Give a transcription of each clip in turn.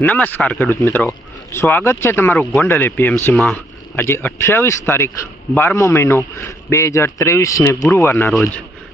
નમસ્કાર ખેડૂત મિત્રો. સ્વાગત છે તમારું ગોંડલ એપીએમસીમાં આજે અઠ્યાવીસ તારીખ, બારમો મહિનો, બે હજાર ત્રેવીસને ગુરુવારના રોજ.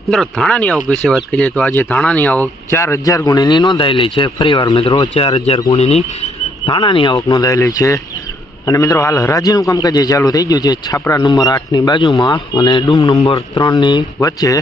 મિત્રો, ધાણાની આવક વિશે વાત કરીએ તો આજે ધાણાની આવક ચાર હજાર ગુણીની નોંધાયેલી છે. ફરીવાર મિત્રો, ચાર હજાર ગુણીની ધાણાની આવક નોંધાયેલી છે. અને મિત્રો, હાલ હરાજીનું કામકાજ ચાલુ થઈ ગયું છે. છાપરા નંબર આઠની બાજુમાં અને ડૂમ નંબર ત્રણની વચ્ચે.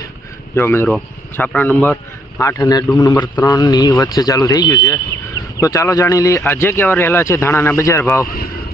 જો મિત્રો, છાપરા નંબર આઠ અને ડૂમ નંબર ત્રણની વચ્ચે ચાલુ થઈ ગયું છે. તો ચાલો જાણી લઈએ, આજે કેવા રહેલા છે ધાણાના બજાર ભાવ?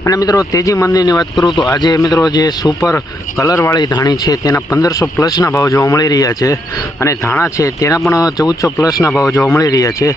અને મિત્રો, તેજી મંદીની વાત કરું તો આજે મિત્રો જે સુપર કલરવાળી ધાણી છે, તેના પંદરસો પ્લસના ભાવ જોવા મળી રહ્યા છે. અને ધાણા છે, તેના પણ ચૌદસો પ્લસના ભાવ જોવા મળી રહ્યા છે.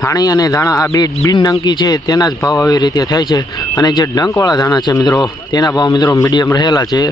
ધાણી અને ધાણા આ બે બિન ડંકી છે, તેના જ ભાવ આવી રીતે થાય છે. અને જે ડંકવાળા ધાણા છે મિત્રો, તેના ભાવ મિત્રો મીડિયમ રહેલા છે.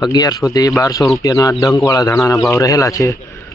અગિયારસોથી બારસો રૂપિયાના ડંકવાળા ધાણાના ભાવ રહેલા છે.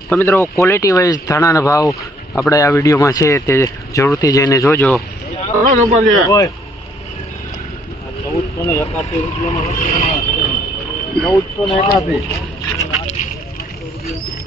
તો મિત્રો ક્વોલિટી વાઇઝ ધાણાના ભાવ આપણે આ વિડીયોમાં છે તે જરૂરથી જઈને જોજો.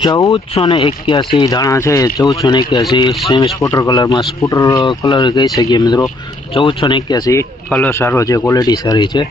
ચૌદસો ને એક્યાસી ધાણા છે ચૌદસો ને એક્યાસી. સેમી સ્કૂટર કલરમાં સ્કૂટર કલર કહી શકીએ મિત્રો. ચૌદસો ને એક્યાસી કલર સારો છે ક્વોલિટી સારી છે.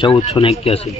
ચૌદસો ને એક્યાસી.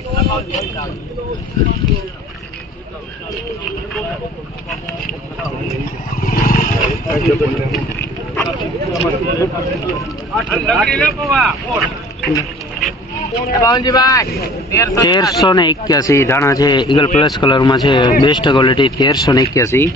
તેરસો ને એક્યાસી ધાણા છે ઈગલ પ્લસ કલરમાં છે બેસ્ટ ક્વોલિટી તેરસો ને એક્યાસી.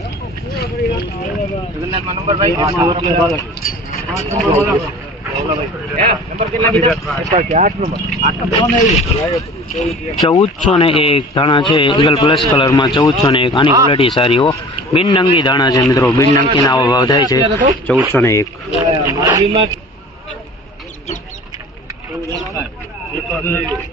ચૌદસો ને એક ધાણા છે ઈગલ પ્લસ કલરમાં ચૌદસો ને એક, આની ક્વોલિટી સારી હો. બિનડંગી ધાણા છે મિત્રો બિનડંગીના આવો ભાવ થાય છે, ચૌદસો ને એક.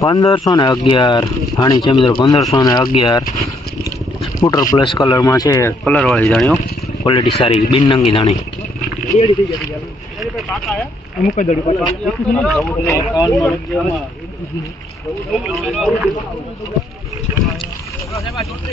પંદરસો ને અગિયાર. ધાણી છે મિત્રો, પંદરસો ને અગિયાર. સ્કૂટર પ્લસ કલરમાં છે કલરવાળી ધાણીઓ ક્વોલિટી સારી બિનનંગી ધાણી.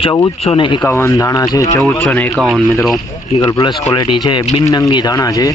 ચૌદસો ને એકાવન ધાણા છે, ચૌદસો ને એકાવન મિત્રો. ઈગલ પ્લસ ક્વોલિટી છે બિનનંગી ધાણા છે.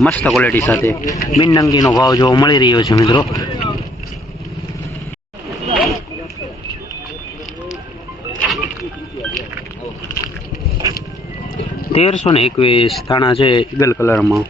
મસ્ત ક્વોલિટી સાથે. બિનનંગીનો ભાવ જોવા મળી રહ્યો છે મિત્રો. તેરસો ને એકવીસ થાણા છે ઈગલ કલરમાં.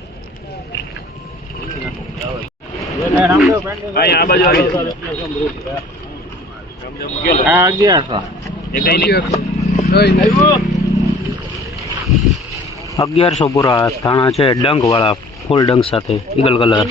અગિયારસો. પૂરા થાણા છે ડંગ વાળા ફૂલ ડંક સાથે ઈગલ કલર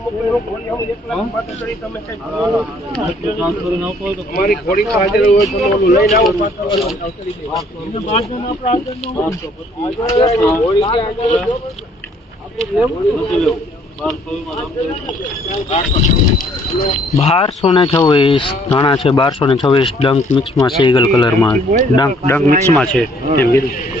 બારસો ને છવ્વીસ ધાણા છે બારસો ને છવ્વીસ ડંક મિક્સમાં છે ઈગલ કલરમાં ડંક ડંક મિક્સમાં છે એમ કીધું.